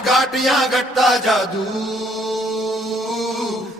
घाटियाँ घटता जादू।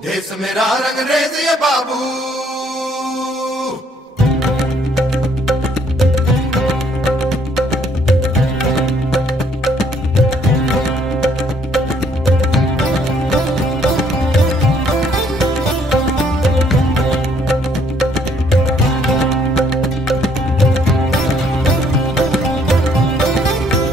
देश मेरा रंग रेज बाबू।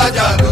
जादू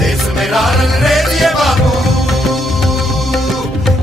देश मेरा रंग रेज ये बाबू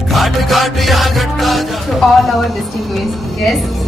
घाट घाट यहाँ घटता जादू to all our distinguished guests,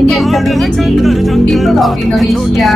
Indian community, people of Indonesia,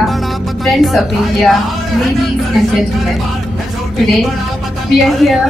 friends of India, ladies and gentlemen. Today, we are here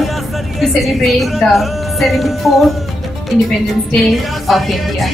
to celebrate the 74th Independence Day of India.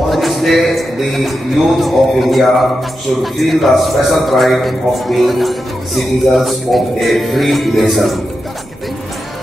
On this day, the youth of India should feel the special pride of being citizens of a free nation.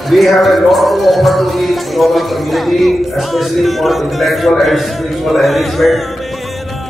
We have a lot to offer to the global community, especially for intellectual and spiritual enrichment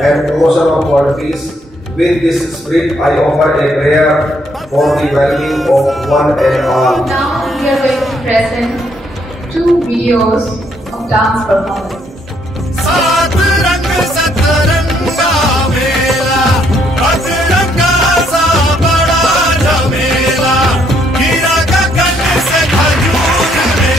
and promotion of peace. With this spirit, I offer a prayer for the well-being of one and all. Now we are going to present two videos of dance performance.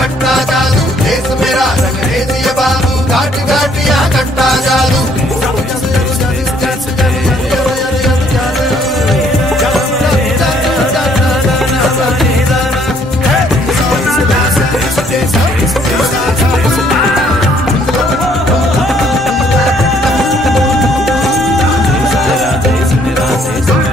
घंटा जादू देश मेरा रंगरेज ये बाबू घाट घाट यहाँ घंटा जादू